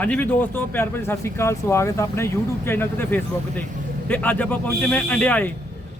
ਹਾਂਜੀ ਵੀ ਦੋਸਤੋ, ਪਿਆਰ ਭਰੀ ਸਤਿ ਸ਼੍ਰੀ ਅਕਾਲ, ਸਵਾਗਤ ਹੈ ਆਪਣੇ YouTube ਚੈਨਲ ਤੇ ਤੇ Facebook ਤੇ। ਤੇ ਅੱਜ ਆਪਾਂ ਪਹੁੰਚੇ ਮੈਂ ਅੰਡਿਆਏ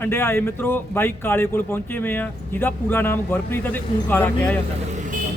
ਅੰਡਿਆਏ ਮਿੱਤਰੋ, ਬਾਈ ਕਾਲੇ ਕੋਲ ਪਹੁੰਚੇ ਹੋਏ ਆ ਜਿਹਦਾ ਪੂਰਾ ਨਾਮ ਗੁਰਪ੍ਰੀਤ ਹੈ ਤੇ ਊਂ ਕਾਲਾ ਕਿਹਾ ਜਾਂਦਾ।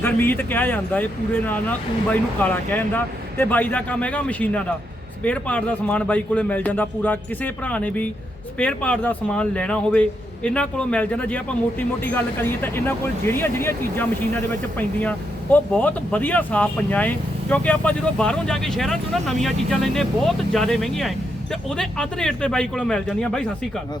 ਗਰਮੀਤ ਕਿਹਾ ਜਾਂਦਾ, ਇਹ ਪੂਰੇ ਨਾਲ ਨਾਲ ਊਂ ਬਾਈ ਨੂੰ ਕਾਲਾ ਕਿਹਾ ਜਾਂਦਾ। ਤੇ ਬਾਈ ਦਾ ਕੰਮ ਹੈਗਾ ਮਸ਼ੀਨਾਂ ਦਾ। ਸਪੇਅਰ ਪਾਰਟ ਦਾ ਸਮਾਨ ਬਾਈ ਕੋਲੇ ਮਿਲ ਜਾਂਦਾ ਪੂਰਾ। ਕਿਸੇ ਭਰਾ ਨੇ ਵੀ ਸਪੇਅਰ ਪਾਰਟ ਦਾ ਸਮਾਨ ਲੈਣਾ ਹੋਵੇ, ਇਹਨਾਂ ਕੋਲੋਂ ਮਿਲ ਜਾਂਦਾ। ਜੇ ਆਪਾਂ ਮੋਟੀ-ਮੋਟੀ ਗੱਲ ਕਰੀਏ ਤਾਂ ਇਹਨਾਂ ਕੋਲ ਜਿਹੜੀਆਂ ਜਿਹੜੀਆਂ ਚੀਜ਼ਾਂ ਮਸ਼ੀਨਾਂ ਦੇ ਵਿੱਚ ਪੈਂਦੀਆਂ, ਉਹ ਬਹੁਤ ਵਧੀਆ ਸਾਫ਼ ਪਈਆਂ ਏ। ਕਿਉਂਕਿ ਆਪਾਂ ਜਦੋਂ ਬਾਹਰੋਂ ਜਾ ਕੇ ਸ਼ਹਿਰਾਂ 'ਚੋਂ ਨਾ ਨਵੀਆਂ ਚੀਜ਼ਾਂ ਲੈਂਦੇ ਬਹੁਤ ਜ਼ਿਆਦਾ ਮਹਿੰਗੀਆਂ ਏ ਤੇ ਉਹਦੇ ਅੱਧ ਰੇਟ ਤੇ ਬਾਈ ਕੋਲੋਂ ਮਿਲ ਜਾਂਦੀਆਂ। ਬਾਈ ਸਤਿ ਸ਼੍ਰੀ ਅਕਾਲ। ਸਤਿ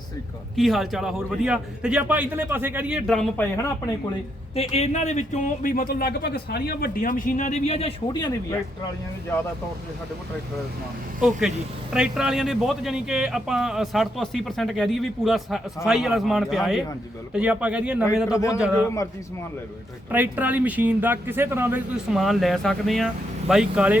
ਸ੍ਰੀ ਅਕਾਲ। ਕੀ ਹਾਲ ਚਾਲ ਆ? ਹੋਰ ਵਧੀਆ? ਤੇ ਜੇ ਆਪਾਂ ਇਧਰਲੇ ਪਾਸੇ ਕਰੀਏ ਡਰਮ ਪਏ ਹਨਾ ਆਪਣੇ ਕੋਲੇ। ਤੇ ਇਹਨਾਂ ਦੇ ਵਿੱਚੋਂ ਵੀ ਮਤਲਬ ਲਗਭਗ ਸਾਰੀਆਂ ਵੱਡੀਆਂ ਮਸ਼ੀਨਾਂ ਦੇ ਵੀ ਆ ਜਾਂ ਛੋਟੀਆਂ ਦੇ ਵੀ ਆ? ਟਰੈਕਟਰ ਵਾਲੀਆਂ ਦੇ ਜ਼ਿਆਦਾ ਤੌਰ ਤੇ ਸਾਡੇ ਕੋਲ ਟਰੈਕਟਰ ਦਾ ਸਮਾਨ ਓਕੇ ਜੀ। ਟਰੈਕਟਰ ਵਾਲਿਆਂ ਦੇ ਬਹੁਤ ਜਾਨੀ ਕਿ ਆਪਾਂ ਅ, 60 ਤੋਂ 80% ਕਹਿ ਦਈਏ ਵੀ ਪੂਰਾ ਸਫ਼ਾਈ ਵਾਲਾ ਸਮਾਨ ਪਿਆ ਏ। ਤੇ ਜੇ ਆਪਾਂ ਕਹਿ ਦਈਏ ਨਵੇਂ ਦਾ ਤਾਂ ਬਹੁਤ ਜੋ ਜ਼ਿਆਦਾ। ਮਰਜ਼ੀ ਸਮਾਨ ਲੈ ਲਓ ਟਰੈਕਟਰ ਵਾਲੀ ਮਸ਼ੀਨ ਦਾ ਕਿਸੇ ਤਰ੍ਹਾਂ ਦਾ ਤੁਸੀਂ ਸਮਾਨ ਲੈ ਸਕਦੇ ਆ। ਬਾਈ ਕਾਲੇ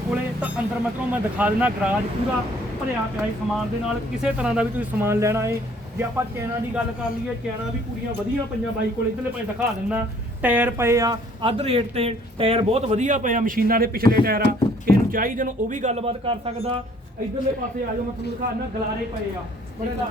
ਕੋਲੇ, ਤਾਂ ਅੰਦਰ ਮਤਲਬ ਮੈਂ ਦਿਖਾ ਦਿੰਦਾ ਗਰਾਜ ਪੂਰਾ ਭਰਿਆ ਪਿਆ ਹੈ ਸਮਾਨ ਦੇ ਨਾਲ। ਕਿਸੇ ਤਰ੍ਹਾਂ ਦਾ ਵੀ ਤੁਸੀਂ ਸਮਾਨ ਲੈਣਾ ਏ। ਜੇ ਆਪਾਂ ਚੈਨਾਂ ਦੀ ਗੱਲ ਕਰ ਲਈਏ, ਚੈਨਾਂ ਵੀ ਪੂਰੀਆਂ ਵਧੀਆ ਪਈਆਂ ਬਾਈ ਕੋਲੇ। ਇਧਰਲੇ ਪਾਸੇ ਦਿਖਾ ਦਿੰਦਾ, ਟਾਇਰ ਪਏ ਆ, ਅੱਧ ਰੇਟ ਤੇ ਟਾਇਰ ਬਹੁਤ ਵਧੀਆ ਪਏ ਆ ਮਸ਼ੀਨਾਂ ਦੇ ਪਿਛਲੇ ਟਾਇਰ। ਆ ਇਹਨੂੰ ਚਾਹੀਦੇ ਨੂੰ, ਉਹ ਵੀ ਗੱਲਬਾਤ ਕਰ ਸਕਦਾ। ਇਧਰਲੇ ਪਾਸੇ ਆ ਜਾਓ, ਮੈਂ ਤੁਹਾਨੂੰ ਦਿਖਾ ਗਲਾਰੇ ਪਏ ਆ। ਬੜੇ ਦਾ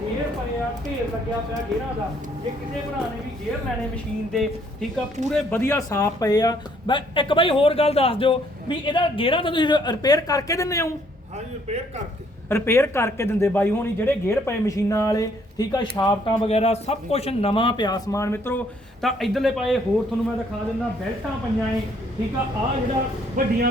ਗੇਅਰ ਪਏ ਆ, ਢੇਰ ਲੱਗਿਆ ਪਿਆ ਗੇਅਰਾਂ ਦਾ। ਜੇ ਕਿਸੇ ਭਰਾ ਨੇ ਵੀ ਗੇਅਰ ਲੈਣੇ ਮਸ਼ੀਨ ਦੇ, ਠੀਕ ਆ, ਪੂਰੇ ਵਧੀਆ ਸਾਫ਼ ਪਏ ਆ। ਬਈ ਇੱਕ ਬਾਈ ਹੋਰ ਗੱਲ ਦੱਸ ਦਿਓ, ਵੀ ਇਹਦਾ ਗੇਅਰਾਂ ਤਾਂ ਤੁਸੀਂ ਰਿਪੇਅਰ ਕਰਕੇ ਦਿੰਦੇ ਹੋ? ਹਾਂਜੀ ਰਿਪੇਅਰ ਕਰਕੇ। ਰਿਪੇਅਰ ਕਰਕੇ ਦਿੰਦੇ ਬਾਈ ਹੋਣੀ ਜਿਹੜੇ ਗੇਅਰ ਪਏ ਮਸ਼ੀਨਾਂ ਵਾਲੇ, ਠੀਕ ਆ ਸ਼ਾਫਟਾਂ ਵਗੈਰਾ, ਸਭ ਕੁਝ ਨਵਾਂ ਪਿਆ ਸਮਾਨ ਮਿੱਤਰੋ। ਤਾਂ ਇਧਰਲੇ ਪਾਏ ਹੋਰ ਤੁਹਾਨੂੰ ਮੈਂ ਦਿਖਾ ਦਿੰਦਾ, ਬੈਲਟਾਂ ਪਈਆਂ ਏ, ਠੀਕ ਆ ਆ ਜਿਹੜਾ ਵੱਡੀਆਂ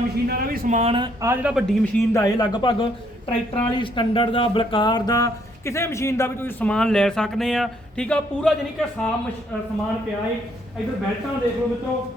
ਮਸ਼ੀਨਾਂ ਦਾ ਵੀ ਸਮਾਨ ਆ ਜਿਹੜਾ ਵੱਡੀ ਮਸ਼ੀਨ ਦਾ ਇਹ ਲਗਭਗ, ਟਰੈਕਟਰਾਂ ਵਾਲੀ ਸਟੈਂਡਰਡ ਦਾ, ਬਲਕਾਰ ਦਾ, ਕਿਸੇ ਮਸ਼ੀਨ ਦਾ ਵੀ ਤੁਸੀਂ ਸਮਾਨ ਲੈ ਸਕਦੇ ਆ, ਠੀਕ ਆ, ਪੂਰਾ ਜਾਨੀ ਕਿ ਸਾਫ਼ ਮਸ਼- ਸਮਾਨ ਪਿਆ ਏ। ਇਧਰ ਬੈਲਟਾਂ ਦੇਖ ਲਓ ਮਿੱਤਰੋ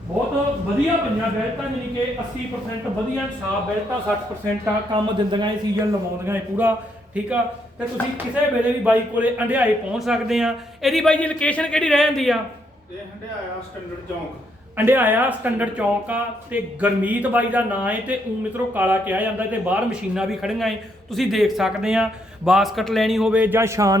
ਬਹੁਤ ਵਧੀਆ ਪਈਆਂ ਬੈਲਟਾਂ ਜਾਨੀ ਕਿ 80% ਵਧੀਆ ਸਾਫ਼ ਬੈਲਟਾਂ 60% ਆ ਕੰਮ ਦਿੰਦੀਆਂ ਇਹ ਸੀਜ਼ਨ ਲਵਾਉਂਦੀਆਂ ਇਹ ਪੂਰਾ ਠੀਕ ਆ? ਤੇ ਤੁਸੀਂ ਕਿਸੇ ਵੇਲੇ ਵੀ ਬਾਈ ਕੋਲੇ ਅੰਡਿਆਏ ਪਹੁੰਚ ਸਕਦੇ ਆ। ਇਹਦੀ ਬਾਈ ਦੀ ਲੋਕੇਸ਼ਨ ਕਿਹੜੀ ਰਹਿ ਜਾਂਦੀ ਆ? ਇਹ ਹੰਡਿਆਇਆ ਸਟੈਂਡਰਡ ਚੌਂਕ। ਅੰਡਿਆਇਆ ਸਟੈਂਡਰਡ ਚੌਂਕ ਆ ਤੇ ਗਰਮੀਤ ਬਾਈ ਦਾ ਨਾਂ ਹੈ ਤੇ ਊਂ ਮਿੱਤਰੋ ਕਾਲਾ ਕਿਹਾ ਜਾਂਦਾ ਤੇ ਬਾਹਰ ਮਸ਼ੀਨਾਂ ਵੀ ਖੜੀਆਂ ਏ। ਤੁਸੀਂ ਦੇਖ ਸਕਦੇ ਆ ਬਾਸਕਟ ਲੈਣੀ ਹੋਵੇ ਜਾਂ ਸ਼ਾਨ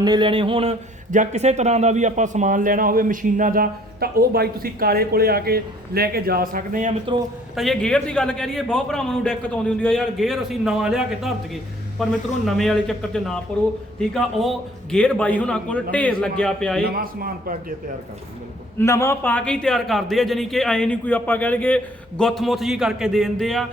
ਨੇ ਲੈਣੇ ਹੋਣ ਜਾਂ ਕਿਸੇ ਤਰ੍ਹਾਂ ਦਾ ਵੀ ਆਪਾਂ ਸਮਾਨ ਲੈਣਾ ਹੋਵੇ ਮਸ਼ੀਨਾਂ ਦਾ ਤਾਂ ਉਹ ਬਾਈ ਤੁਸੀਂ ਕਾਲੇ ਕੋਲੇ ਆ ਕੇ ਲੈ ਕੇ ਜਾ ਸਕਦੇ ਆ ਮਿੱਤਰੋ। ਤਾਂ ਜੇ ਗੇਅਰ ਦੀ ਗੱਲ ਕਰੀਏ ਬਹੁਤ ਭਰਾਵਾਂ ਨੂੰ ਦਿੱਕਤ ਆਉਂਦੀ ਹੁੰਦੀ ਆ ਯਾਰ ਗੇਅਰ ਅਸੀਂ ਨਵਾਂ ਲਿਆ ਕੇ ਧਰ ਦਈਏ। ਪਰ ਮਿੱਤਰੋ ਨਵੇਂ ਵਾਲੇ ਚੱਕਰ 'ਚ ਨਾ ਪਰੋ ਠੀਕ ਆ? ਉਹ ਗੇਅਰ ਬਾਈ ਹੁਣਾਂ ਕੋਲ ਢੇਰ ਲੱਗਿਆ ਪਿਆ ਏ। ਨਵਾਂ ਸਮਾਨ ਪਾ ਕੇ ਤਿਆਰ ਕਰਦੇ ਬਿਲਕੁਲ ਨਵਾਂ ਪਾ ਕੇ ਹੀ ਤਿਆਰ ਕਰਦੇ ਆ ਜਾਨੀ ਕਿ ਐ ਨਹੀਂ ਕੋਈ ਆਪਾਂ ਕਹਿ ਲਈਏ ਗੁੱਥ-ਮੁੱਥ ਜੀ ਕਰਕੇ ਦੇ ਦਿੰਦੇ ਆ।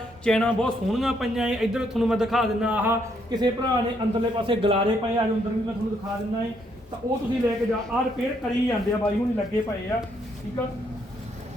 ਚੈਨਾ ਬਹੁਤ ਸੋਹਣੀਆਂ ਪਈਆਂ ਏ। ਇੱਧਰ ਤੁਹਾਨੂੰ ਮੈਂ ਦਿਖਾ ਦਿੰਨਾ ਆਹ ਕਿਸੇ ਭਰਾ ਨੇ ਅੰਦਰਲੇ ਪਾਸੇ ਗਲਾਰੇ ਪਏ ਆ ਅੰਦਰ ਵੀ ਮੈਂ ਤੁਹਾਨੂੰ ਦਿਖਾ ਦਿੰਨਾ ਏ। ਤਾਂ ਉਹ ਤੁਸੀਂ ਲੈ ਕੇ ਜਾ ਆਹ ਰਿਪੇਅਰ ਕਰੀ ਜਾਂਦੇ ਆ ਬਾਈ ਹੁਣੀ ਲੱਗੇ ਪਏ ਆ ਠੀਕ ਆ?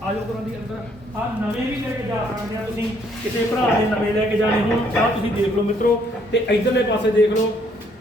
ਆਜੋ ਕਰਾਂ ਦੀ ਅੰਦਰ। ਆ ਨਵੇਂ ਵੀ ਲੈ ਕੇ ਜਾ ਸਕਦੇ ਆ ਤੁਸੀਂ ਕਿਸੇ ਭਰਾ ਨੇ ਨਵੇਂ ਲੈ ਕੇ ਜਾਣੇ ਹੋਣ ਆਹ ਤੁਸੀਂ ਦੇਖ ਲਓ ਮਿੱਤਰੋ ਤੇ ਇੱਧਰਲੇ ਪਾਸੇ ਦੇਖ ਲਓ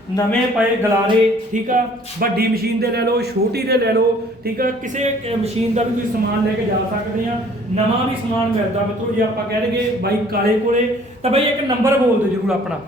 ਨਵੇਂ ਪਏ ਗਲਾਰੇ ਠੀਕ ਆ? ਵੱਡੀ ਮਸ਼ੀਨ ਦੇ ਲੈ ਲਓ ਛੋਟੀ ਦੇ ਲੈ ਲਓ ਠੀਕ ਆ? ਕਿਸੇ ਮਸ਼ੀਨ ਦਾ ਵੀ ਤੁਸੀਂ ਸਮਾਨ ਲੈ ਕੇ ਜਾ ਸਕਦੇ ਆ। ਨਵਾਂ ਵੀ ਸਮਾਨ ਮਿਲਦਾ ਮਿੱਤਰੋ ਜੇ ਆਪਾਂ ਕਹਿ ਲਈਏ ਬਾਈ ਕਾਲੇ ਕੋਲੇ ਤਾਂ ਬਾਈ ਇੱਕ ਨੰਬਰ ਬੋਲ ਦਿਓ ਜਰੂਰ ਆਪਣਾ।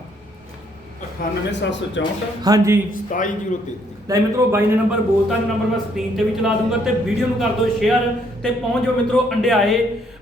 98764 ਹਾਂਜੀ। 27033 ਲੈ ਮਿੱਤਰੋ, ਬਾਈ ਨੇ ਨੰਬਰ ਬੋਲਤਾ ਨੰਬਰ ਮੈਂ ਸਕਰੀਨ ਤੇ ਵੀ ਚਲਾ ਦੂੰਗਾ ਤੇ ਵੀਡੀਓ ਨੂੰ ਕਰ ਦਿਓ ਸ਼ੇਅਰ ਤੇ ਪਹੁੰਚ ਜਾਓ ਮਿੱਤਰੋ ਅੰਡਿਆਏ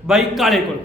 ਬਾਈ ਕਾਲੇ ਕੋਲ।